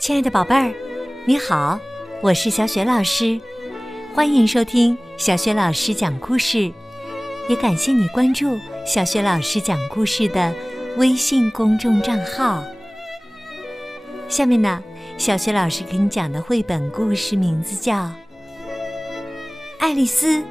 亲爱的宝贝儿，你好，我是小雪老师，欢迎收听小雪老师讲故事，也感谢你关注小雪老师讲故事的微信公众账号。下面呢，小雪老师给你讲的绘本故事名字叫《爱丽丝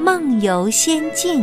梦游仙境》。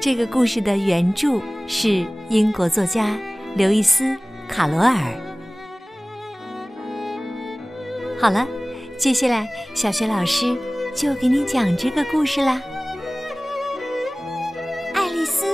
这个故事的原著是英国作家刘易斯·卡罗尔。好了，接下来小雪老师就给你讲这个故事啦，《爱丽丝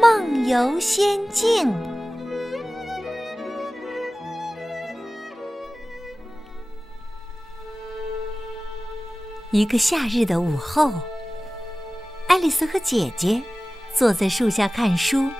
梦游仙境》。一个夏日的午后。爱丽丝和姐姐坐在树下看书，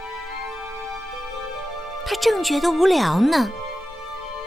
他正觉得无聊呢，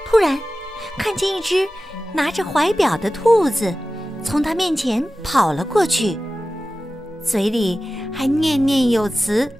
突然看见一只拿着怀表的兔子从他面前跑了过去，嘴里还念念有词：“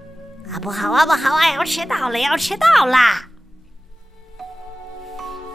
啊，不好啊，不好啊，要迟到了，要迟到啦！”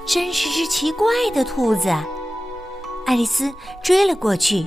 真是只奇怪的兔子，爱丽丝追了过去。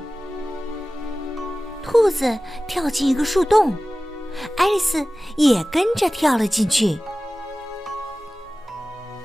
兔子跳进一个树洞，爱丽丝也跟着跳了进去。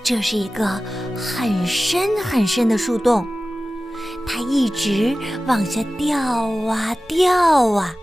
这是一个很深很深的树洞，它一直往下掉啊掉啊。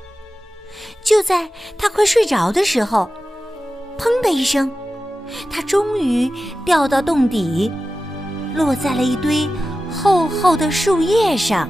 就在它快睡着的时候，砰的一声，它终于掉到洞底，落在了一堆厚厚的树叶上。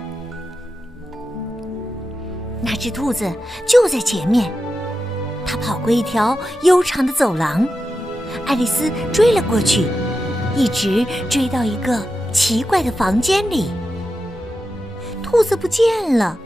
那只兔子就在前面，它跑过一条悠长的走廊，爱丽丝追了过去，一直追到一个奇怪的房间里。兔子不见了，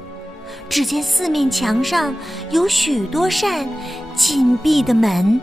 只见四面墙上有许多扇紧闭的门。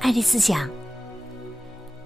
爱丽丝想，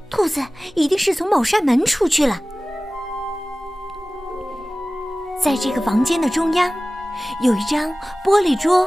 兔子一定是从某扇门出去了。在这个房间的中央，有一张玻璃桌，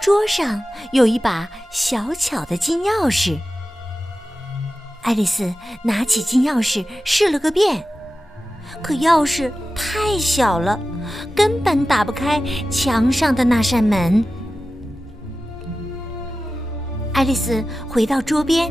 桌上有一把小巧的金钥匙。爱丽丝拿起金钥匙试了个遍，可钥匙太小了，根本打不开墙上的那扇门。爱丽丝回到桌边，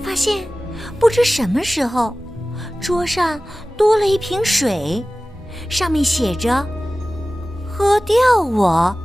发现不知什么时候，桌上多了一瓶水。上面写着“喝掉我”。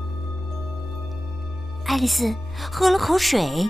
爱丽丝喝了口水，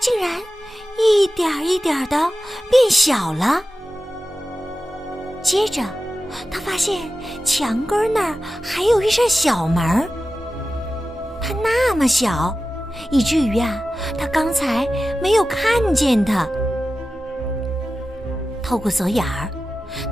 竟然一点一点的变小了。接着，他发现墙根那儿还有一扇小门儿，它那么小，以至于啊，他刚才没有看见它。透过锁眼儿。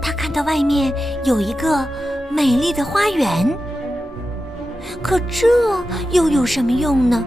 他看到外面有一个美丽的花园，可这又有什么用呢？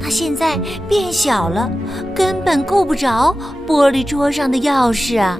他现在变小了，根本够不着玻璃桌上的钥匙啊！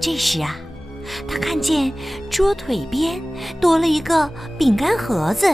这时啊，他看见桌腿边多了一个饼干盒子，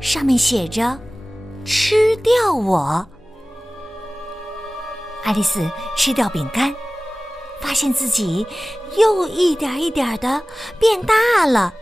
上面写着“吃掉我”。爱丽丝吃掉饼干。发现自己又一点一点的变大了，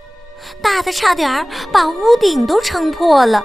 大的差点把屋顶都撑破了。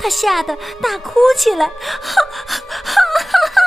他吓得大哭起来，哈哈哈哈！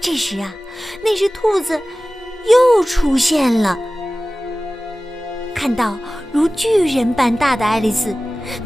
这时啊，那只兔子又出现了。看到如巨人般大的爱丽丝，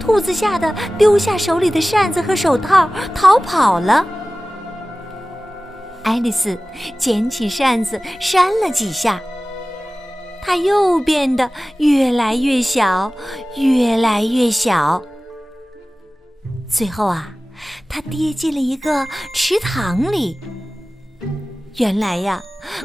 兔子吓得丢下手里的扇子和手套，逃跑了。爱丽丝捡起扇子扇了几下，它又变得越来越小，越来越小。最后啊，它跌进了一个池塘里。原来呀，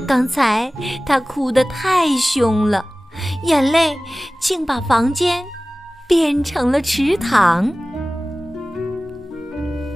刚才它哭得太凶了，眼泪竟把房间变成了池塘。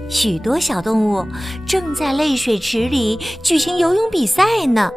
许多小动物正在泪水池里举行游泳比赛呢，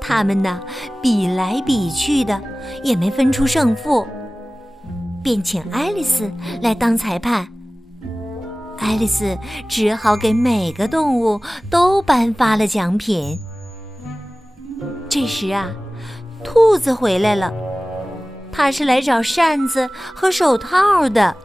它们呢比来比去的，也没分出胜负，便请爱丽丝来当裁判。爱丽丝只好给每个动物都颁发了奖品。这时啊，兔子回来了，它是来找扇子和手套的。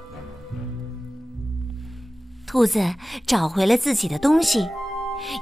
兔子找回了自己的东西，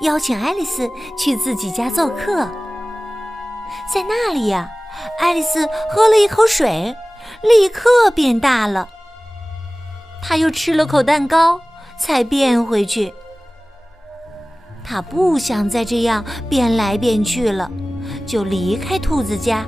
邀请爱丽丝去自己家做客。在那里呀，爱丽丝喝了一口水，立刻变大了。她又吃了口蛋糕，才变回去。他不想再这样变来变去了，就离开兔子家，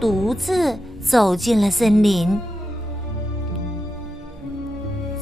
独自走进了森林。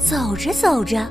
走着走着。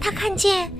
他看见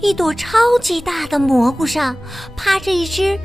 一朵超级大的蘑菇上趴着一只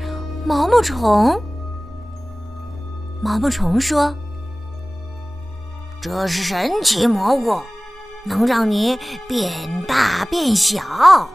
毛毛虫。毛毛虫说：“这是神奇蘑菇，能让你变大变小。”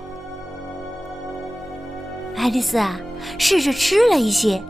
爱丽丝啊，试着吃了一些，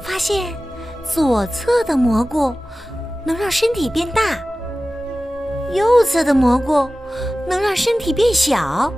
发现左侧的蘑菇能让身体变大，右侧的蘑菇。能让身体变小。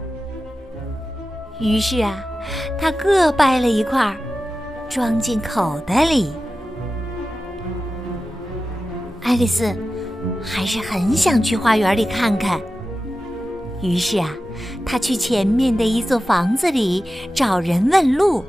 于是啊，他各掰了一块，装进口袋里。爱丽丝还是很想去花园里看看。于是啊，他去前面的一座房子里找人问路。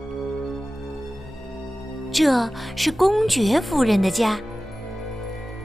这是公爵夫人的家。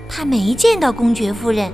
他没见到公爵夫人。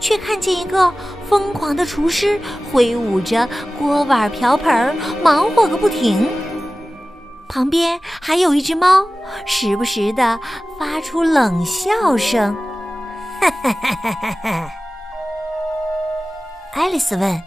却看见一个疯狂的厨师挥舞着锅碗瓢盆，忙活个不停。旁边还有一只猫，时不时的发出冷笑声。哈哈哈哈哈哈！爱丽丝问：“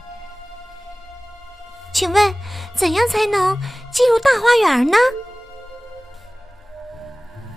请问，怎样才能进入大花园呢？”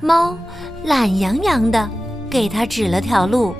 猫懒洋洋的给他指了条路。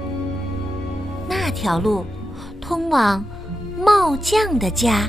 那条路通往帽匠的家。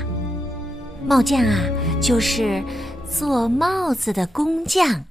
帽匠啊，就是做帽子的工匠。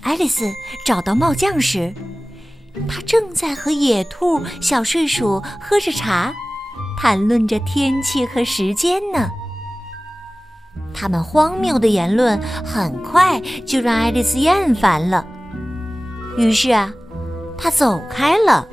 爱丽丝找到帽匠时，他正在和野兔、小睡鼠喝着茶，谈论着天气和时间呢。他们荒谬的言论很快就让爱丽丝厌烦了，于是啊，她走开了。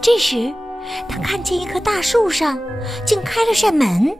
这时，他看见一棵大树上竟开了扇门。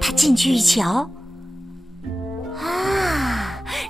他进去一瞧，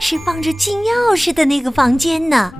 是放着金钥匙的那个房间呢。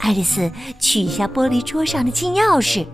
爱丽丝取下玻璃桌上的金钥匙，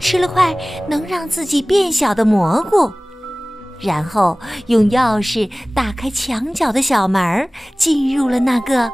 吃了块能让自己变小的蘑菇，然后用钥匙打开墙角的小门，进入了那个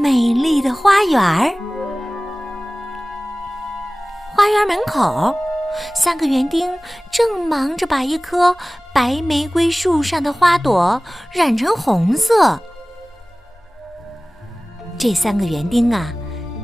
美丽的花园儿。花园门口，三个园丁正忙着把一棵白玫瑰树上的花朵染成红色。这三个园丁啊，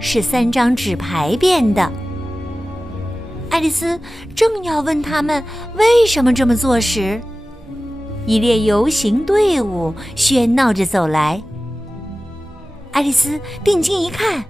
是三张纸牌变的。爱丽丝正要问他们为什么这么做时，一列游行队伍喧闹着走来。爱丽丝定睛一看。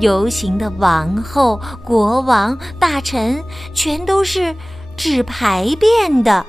游行的王后、国王、大臣，全都是纸牌变的。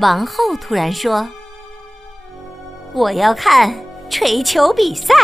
王后突然说：“我要看锤球比赛。”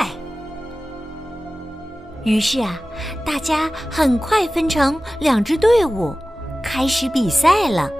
于是啊，大家很快分成两支队伍，开始比赛了。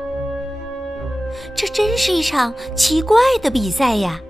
这真是一场奇怪的比赛呀！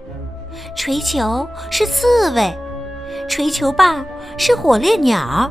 锤球是刺猬。锤球棒是火烈鸟，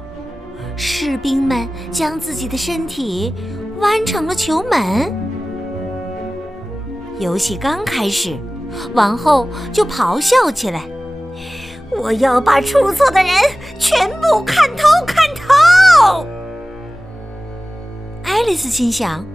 士兵们将自己的身体弯成了球门。游戏刚开始，王后就咆哮起来：“我要把出错的人全部砍头！砍头！”爱丽丝心想：“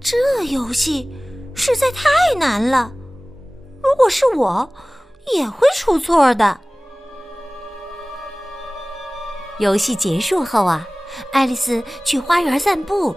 这游戏实在太难了，如果是我，也会出错的。”游戏结束后啊，爱丽丝去花园散步，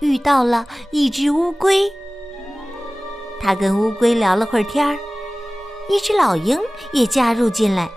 遇到了一只乌龟。他跟乌龟聊了会儿天儿，一只老鹰也加入进来。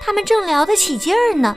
他们正聊得起劲儿呢，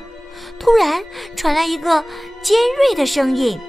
突然传来一个尖锐的声音：“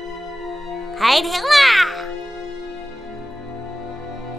开庭啦！”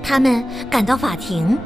他们赶到法庭，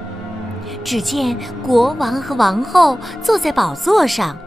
只见国王和王后坐在宝座上，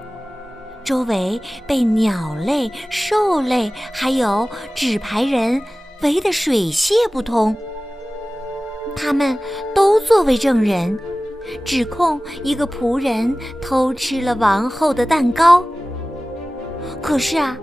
周围被鸟类、兽类还有纸牌人围得水泄不通。他们都作为证人。指控一个仆人偷吃了王后的蛋糕。可是啊，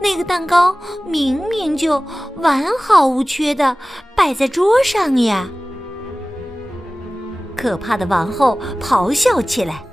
那个蛋糕明明就完好无缺的摆在桌上呀！可怕的王后咆哮起来：“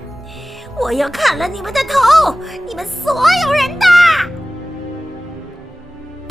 我要砍了你们的头，你们所有人的！”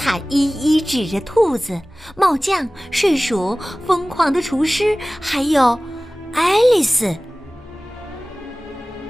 他一一指着兔子、帽匠、睡鼠、疯狂的厨师，还有……爱丽丝，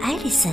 爱丽丝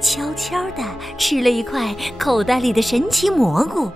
悄悄地吃了一块口袋里的神奇蘑菇，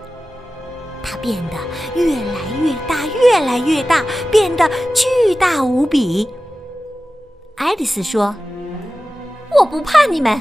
它变得越来越大，越来越大，变得巨大无比。爱丽丝说：“我不怕你们，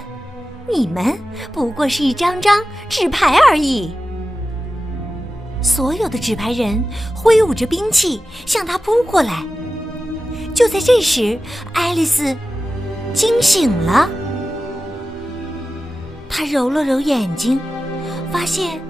你们不过是一张张纸牌而已。”所有的纸牌人挥舞着兵器向他扑过来。就在这时，爱丽丝惊醒了。她揉了揉眼睛，发现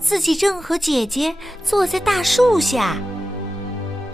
自己正和姐姐坐在大树下。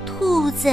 兔子、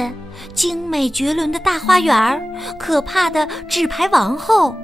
精美绝伦的大花园、可怕的纸牌王后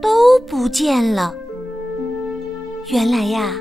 都不见了。原来呀，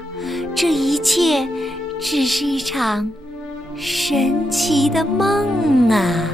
这一切只是一场神奇的梦啊！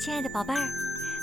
亲爱的宝贝儿，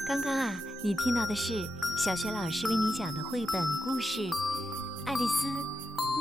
刚刚啊，你听到的是小学老师为你讲的绘本故事《爱丽丝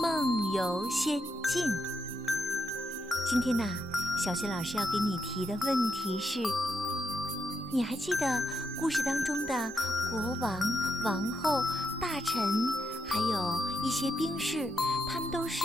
梦游仙境》。今天呢，小学老师要给你提的问题是：你还记得故事当中的国王、王后、大臣，还有一些兵士，他们都是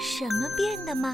什么变的吗？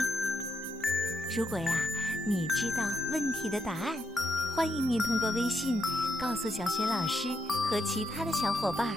如果呀，你知道问题的答案。欢迎您通过微信告诉小雪老师和其他的小伙伴。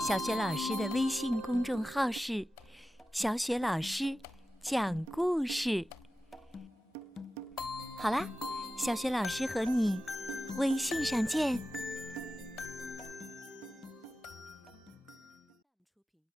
小雪老师的微信公众号是“小雪老师讲故事”。好啦，小雪老师和你微信上见。